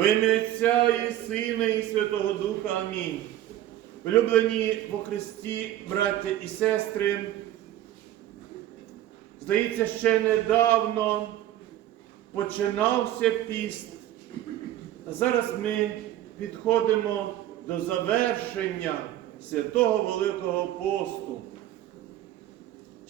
Во ім'я Отця і Сина, і Святого Духа. Амінь. Улюблені во Христі, браття і сестри, здається, ще недавно починався піст. А зараз ми підходимо до завершення святого Великого посту.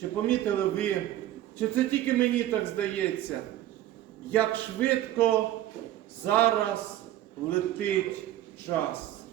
Чи помітили ви, чи це тільки мені так здається, як швидко зараз летить час?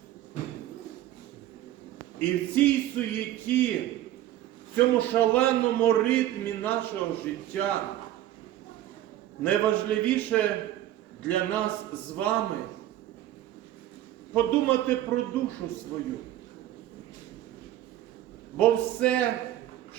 І в цій суєті, в цьому шаленому ритмі нашого життя, найважливіше для нас з вами подумати про душу свою. Бо все,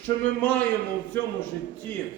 що ми маємо в цьому житті,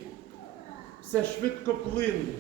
все швидкоплинне,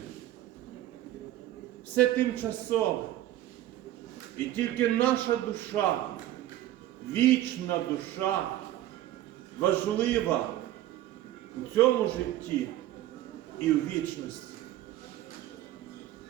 все тимчасове. І тільки наша душа, вічна душа, важлива у цьому житті і у вічності.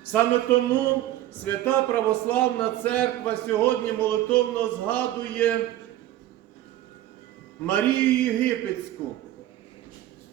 Саме тому Свята Православна Церква сьогодні молитовно згадує Марію Єгипетську,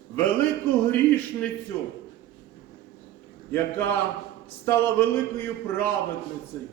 велику грішницю, яка стала великою праведницею.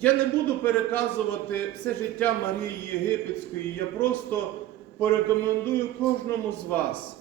Я не буду переказувати все життя Марії Єгипетської, я просто порекомендую кожному з вас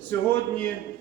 сьогодні,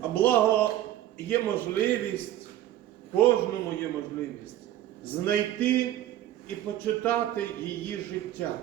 а благо є можливість, кожному є можливість знайти і почитати її життя.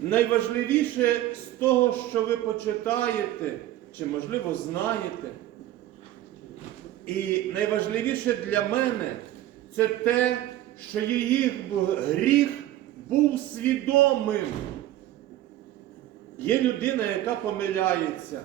Найважливіше з того, що ви почитаєте, чи, можливо, знаєте, і найважливіше для мене це те, що її гріх був свідомим. Є людина, яка помиляється,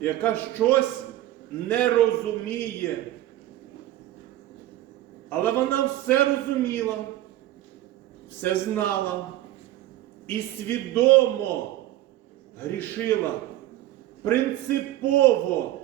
яка щось не розуміє. Але вона все розуміла, все знала і свідомо грішила, принципово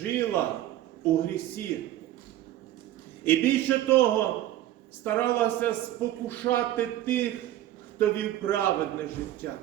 жила у грісі. І більше того, старалася спокушати тих, хто вів праведне життя.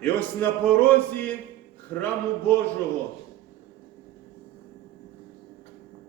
І ось на порозі храму Божого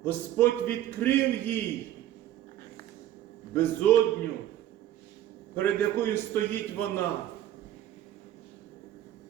Господь відкрив їй безодню, перед якою стоїть вона.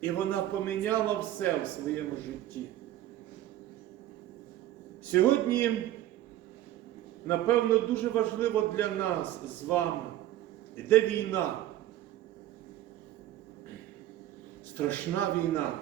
І вона поміняла все в своєму житті. Сьогодні, напевно, дуже важливо для нас з вами. Іде війна. Страшна війна,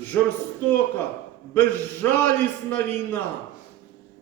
жорстока, безжалісна війна,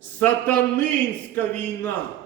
сатанинська війна.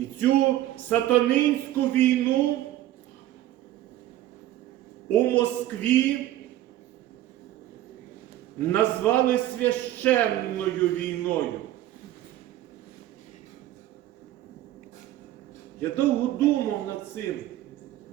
І цю сатанинську війну у Москві назвали священною війною. Я довго думав над цим.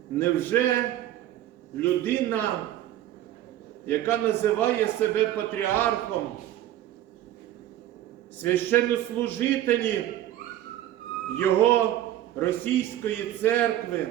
Невже людина, яка називає себе патріархом, священнослужителі його російської церкви,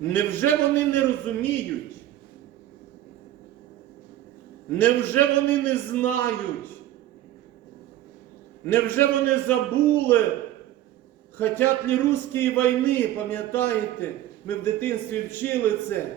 невже вони не розуміють? Невже вони не знають? Невже вони забули? Хотят ли русської війни, пам'ятаєте, ми в дитинстві вчили це.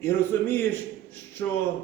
І розумієш, що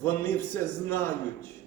вони все знають.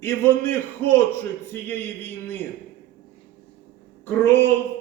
І вони хочуть цієї війни. Кров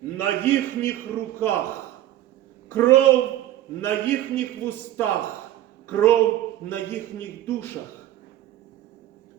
на їхніх руках, кров на їхніх вустах, кров на їхніх душах.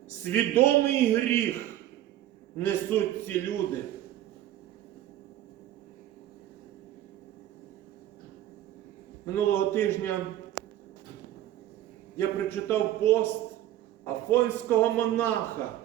Свідомий гріх несуть ці люди. Минулого тижня я прочитав пост афонського монаха,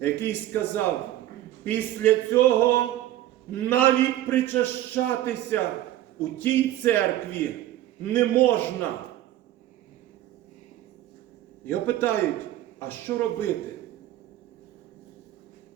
який сказав, після цього навіть причащатися у тій церкві не можна. Його питають, а що робити?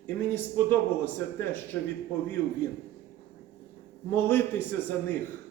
І мені сподобалося те, що відповів він. Молитися за них.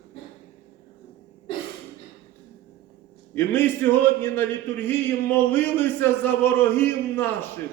І ми сьогодні на літургії молилися за ворогів наших,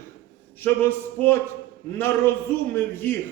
щоб Господь нарозумив їх,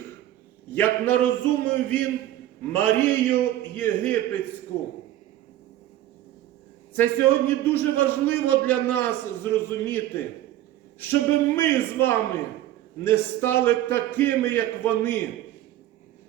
як нарозумив Він Марію Єгипетську. Це сьогодні дуже важливо для нас зрозуміти, щоб ми з вами не стали такими, як вони,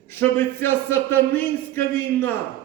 щоб ця сатанинська війна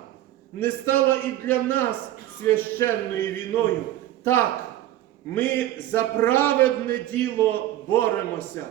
не стала і для нас священною війною. Так, ми за праведне діло боремося.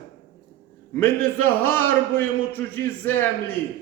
Ми не загарбуємо чужі землі.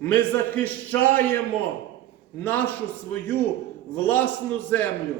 Ми захищаємо нашу свою власну землю.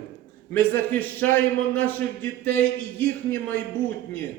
Ми захищаємо наших дітей і їхнє майбутнє.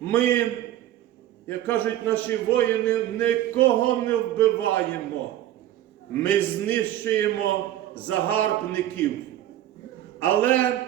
Ми, як кажуть наші воїни, нікого не вбиваємо. Ми знищуємо загарбників. Але,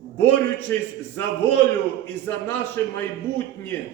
борючись за волю і за наше майбутнє,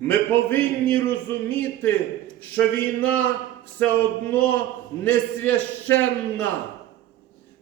ми повинні розуміти, що війна все одно не священна,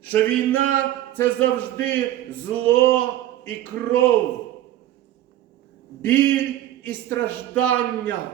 що війна це завжди зло і кров, біль і страждання.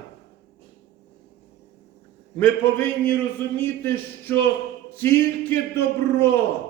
Ми повинні розуміти, що тільки добро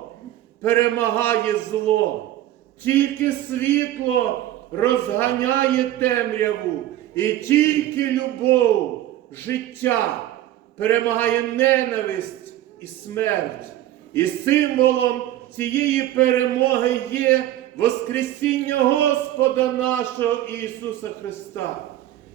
перемагає зло, тільки світло розганяє темряву, і тільки любов, життя перемагає ненависть і смерть. І символом цієї перемоги є Воскресіння Господа нашого Ісуса Христа,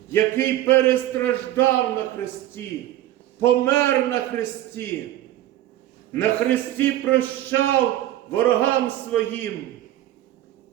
який перестраждав на Христі, помер на Христі, на Христі прощав ворогам своїм.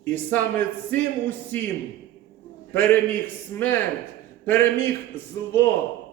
І саме цим усім переміг смерть, переміг зло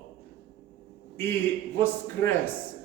і воскрес.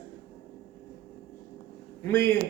Ми,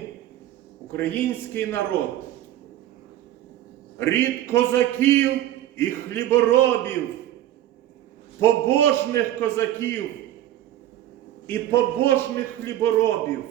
український народ, рід козаків і хліборобів, побожних козаків і побожних хліборобів.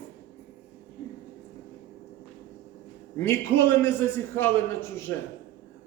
Ніколи не зазіхали на чуже,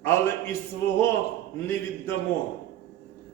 але і свого не віддамо.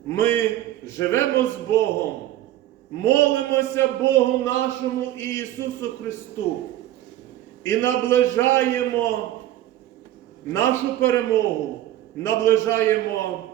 Ми живемо з Богом, молимося Богу нашому Ісусу Христу і наближаємо нашу перемогу, наближаємо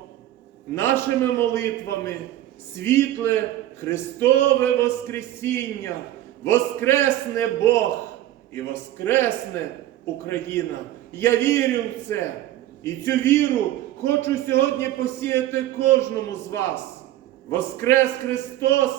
нашими молитвами світле Христове Воскресіння, воскресне Бог і воскресне Україна. Я вірю в це. І цю віру хочу сьогодні посіяти кожному з вас. Воскрес Христос,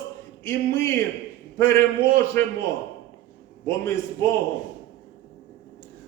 і ми переможемо, бо ми з Богом.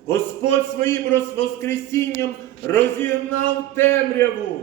Господь своїм Воскресінням розігнав темряву.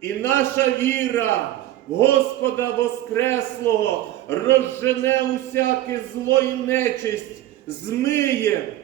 І наша віра Господа Воскреслого розжене усяке зло і нечисть, змиє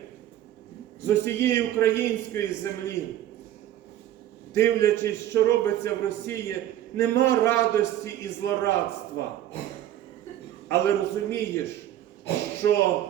з усієї української землі. Дивлячись, що робиться в Росії, нема радості і злорадства. Але розумієш, що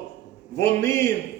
вони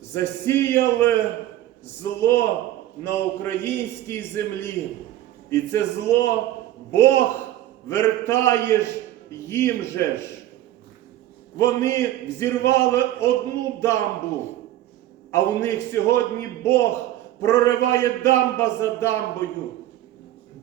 засіяли зло на українській землі. І це зло Бог вертає ж їм же ж. Вони взірвали одну дамбу, а у них сьогодні Бог прориває дамба за дамбою.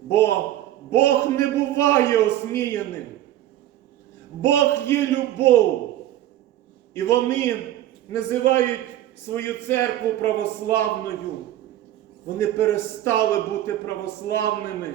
Бо Бог не буває осміяним. Бог є любов. І вони називають свою церкву православною. Вони перестали бути православними.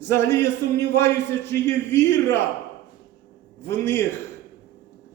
Взагалі я сумніваюся, чи є віра в них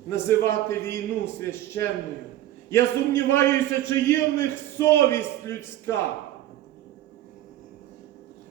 називати війну священною. Я сумніваюся, чи є в них совість людська.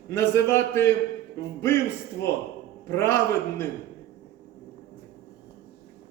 Називати вбивство праведним.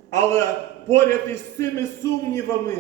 Але поряд із цими сумнівами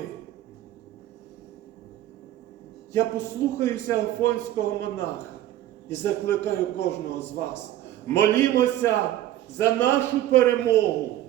я послухаюся Афонського монаха і закликаю кожного з вас. Молімося за нашу перемогу.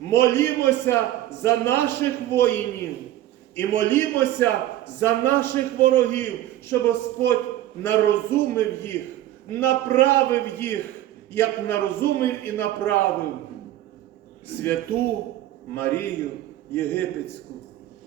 Молімося за наших воїнів і молімося за наших ворогів, щоб Господь нарозумив їх, направив їх, як нарозумив і направив святу Марію Єгипетську.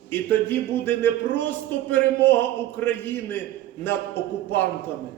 І тоді буде не просто перемога України над окупантами,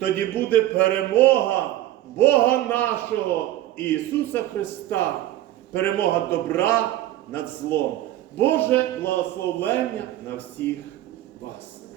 тоді буде перемога Бога нашого Ісуса Христа, перемога добра над злом. Боже благословення на всіх вас.